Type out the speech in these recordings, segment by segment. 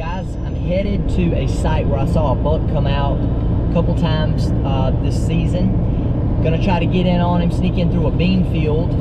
Guys, I'm headed to a site where I saw a buck come out a couple times uh, this season. Gonna try to get in on him, sneak in through a bean field,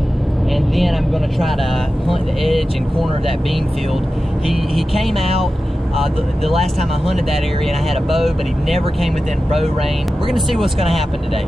and then I'm gonna try to hunt the edge and corner of that bean field. He, he came out uh, the, the last time I hunted that area and I had a bow, but he never came within bow range. We're gonna see what's gonna happen today.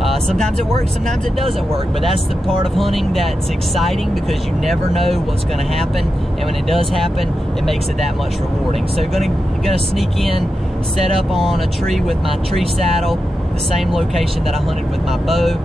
Uh, sometimes it works, sometimes it doesn't work, but that's the part of hunting that's exciting because you never know what's gonna happen. And when it does happen, it makes it that much rewarding. So gonna, gonna sneak in, set up on a tree with my tree saddle, the same location that I hunted with my bow,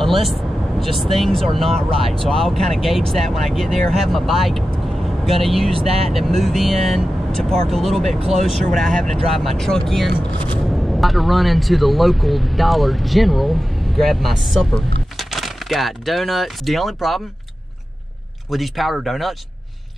unless just things are not right. So I'll kind of gauge that when I get there, have my bike, gonna use that to move in to park a little bit closer without having to drive my truck in. About to run into the local Dollar General, grab my supper. Got donuts. The only problem with these powdered donuts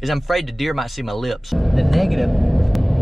is I'm afraid the deer might see my lips. The negative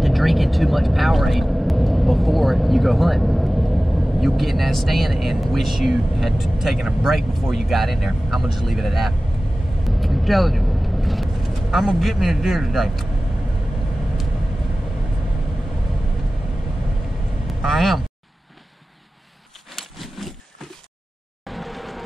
to drinking too much Powerade before you go hunt. You'll get in that stand and wish you had taken a break before you got in there. I'm gonna just leave it at that. I'm telling you, I'm gonna get me a deer today. I am.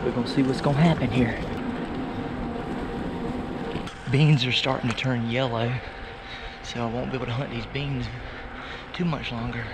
We're gonna see what's gonna happen here. Beans are starting to turn yellow, so I won't be able to hunt these beans too much longer.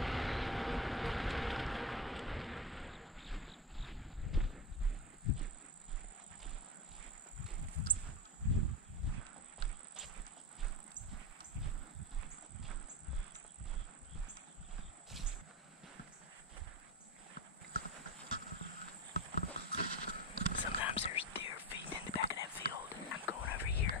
Sometimes there's deer feeding in the back of that field. I'm going over here.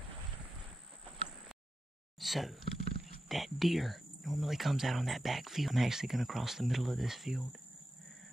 So, that deer normally comes out on that back field. I'm actually going to cross the middle of this field.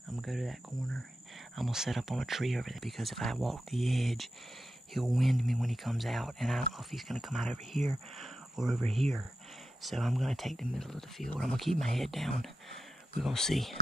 I'm going to go to that corner. I'm going to set up on a tree over there because if I walk the edge, he'll wind me when he comes out. And I don't know if he's going to come out over here or over here. So I'm going to take the middle of the field. I'm going to keep my head down. We're going to see.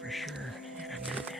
For sure, and I know that.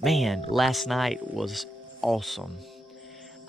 Man, last night was awesome.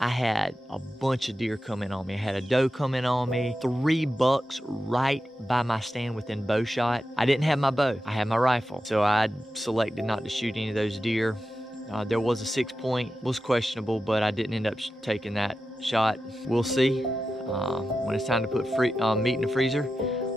I had a bunch of deer coming on me. I had a doe coming on me, three bucks right by my stand within bow shot. I didn't have my bow, I had my rifle. So I selected not to shoot any of those deer. Uh, there was a six point, was questionable, but I didn't end up taking that shot. We'll see. Uh, when it's time to put free, uh, meat in the freezer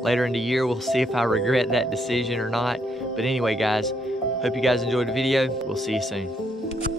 later in the year, we'll see if I regret that decision or not. But anyway, guys, hope you guys enjoyed the video. We'll see you soon.